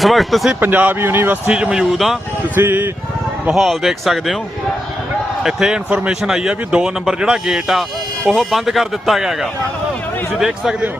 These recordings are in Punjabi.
ਇਸ ਵਕਤ ਅਸੀਂ ਪੰਜਾਬ ਯੂਨੀਵਰਸਿਟੀ 'ਚ ਮੌਜੂਦ ਹਾਂ। ਤੁਸੀਂ ਮਾਹੌਲ ਦੇਖ ਸਕਦੇ ਹੋ। ਇੱਥੇ ਇਨਫੋਰਮੇਸ਼ਨ ਆਈ ਆ ਵੀ 2 ਨੰਬਰ ਜਿਹੜਾ ਗੇਟ ਆ, ਉਹ ਬੰਦ ਕਰ ਦਿੱਤਾ ਗਿਆ ਹੈਗਾ। ਤੁਸੀਂ ਦੇਖ ਸਕਦੇ ਹੋ।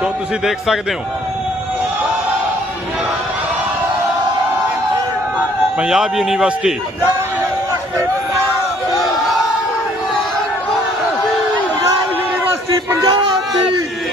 ਤੋ ਤੁਸੀਂ ਦੇਖ ਸਕਦੇ ਹੋ। ਪੰਜਾਬ ਯੂਨੀਵਰਸਿਟੀ। ਯੂਨੀਵਰਸਿਟੀ ਪੰਜਾਬ ਦੀ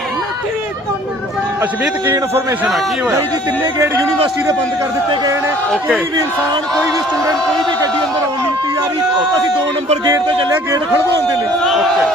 ਅਸ਼ਮੀਤ ਕੀ ਇਨਫੋਰਮੇਸ਼ਨ ਆ? ਕੀ ਹੋਇਆ? ਨਹੀਂ ਜੀ ਤਿੰਨੇ ਗੇਟ ਯੂਨੀਵਰਸਿਟੀ ਦੇ ਬੰਦ ਕਰ ਦਿੱਤੇ ਗਏ ਨੇ. ਕੋਈ ਵੀ ਇਨਸਾਨ ਕੋਈ ਵੀ ਸਟੂਡੈਂਟ ਕੋਈ ਵੀ ਗੱਡੀ ਅੰਦਰ ਆਉਣ ਨਹੀਂ ਦਿੱਤੀ ਜਾ ਰਹੀ। ਅਸੀਂ 2 ਨੰਬਰ ਗੇਟ ਤੇ ਚੱਲੇ ਗੇਟ ਖੜਵਾਉਣ ਦੇ ਲਈ। ਓਕੇ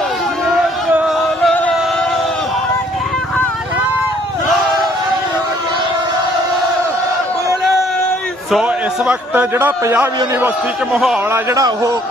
ਸੋ ਇਸ ਵਕਤ ਜਿਹੜਾ ਪੰਜਾਬ ਯੂਨੀਵਰਸਿਟੀ ਚ ਮਾਹੌਲ ਆ ਜਿਹੜਾ ਉਹ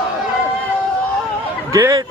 ਗੇਟ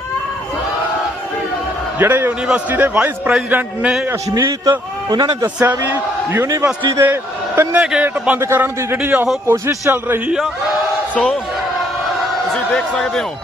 ਜਿਹੜੇ ਯੂਨੀਵਰਸਿਟੀ ਦੇ ਵਾਈਸ ਪ੍ਰੈਜ਼ੀਡੈਂਟ ਨੇ ਅਸ਼ਮੀਤ, ਉਹਨਾਂ ਨੇ ਦੱਸਿਆ ਵੀ ਯੂਨੀਵਰਸਿਟੀ ਦੇ ਤਿੰਨੇ ਗੇਟ ਬੰਦ ਕਰਨ ਦੀ ਜਿਹੜੀ ਆ ਉਹ ਕੋਸ਼ਿਸ਼ ਚੱਲ ਰਹੀ ਆ। ਸੋ, ਤੁਸੀਂ ਦੇਖ ਸਕਦੇ ਹੋ।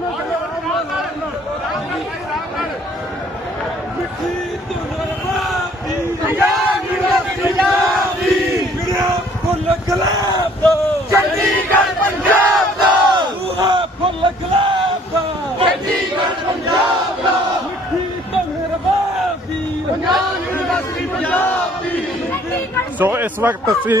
ਚੰਡੀਗੜ੍ਹ ਪੰਜਾਬ ਦਾ ਪੂਰਾ ਫੁੱਲ ਗੁਲਾਬ ਦਾ ਚੰਡੀਗੜ੍ਹ ਪੰਜਾਬ ਦਾ ਮਿੱਠੀ ਧਨਰਵਾਦ ਦੀ ਪੰਜਾਬ ਯੂਨੀਵਰਸਿਟੀ ਪੰਜਾਬ ਦੀ ਸੋ ਇਸ ਵਕਤ ਅਸੀਂ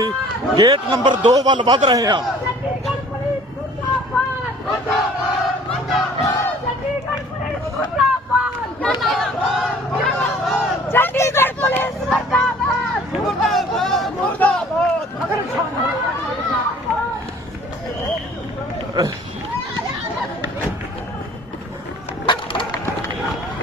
ਗੇਟ ਨੰਬਰ 2 ਵੱਲ ਵੱਧ ਰਹੇ ਹਾਂ। ਚੰਡੀਗੜ੍ਹ ਪੁਲਿਸ ਮੁਰਦਾਬਾਦ ਮੁਰਦਾਬਾਦ ਮੁਰਦਾਬਾਦ। ਚੰਡੀਗੜ੍ਹ ਪੁਲਿਸ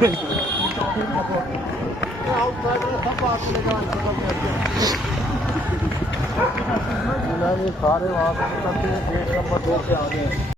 ਮੁਰਦਾਬਾਦ ਮੁਰਦਾਬਾਦ ਚੰਡੀਗੜ੍ਹ ਪੁਲਿਸ ਮੁਰਦਾਬਾਦ ਮੁਰਦਾਬਾਦ ਮੁਰਦਾਬਾਦ ਅਗਰ ਸਾਰੇ ਵਾਪਸ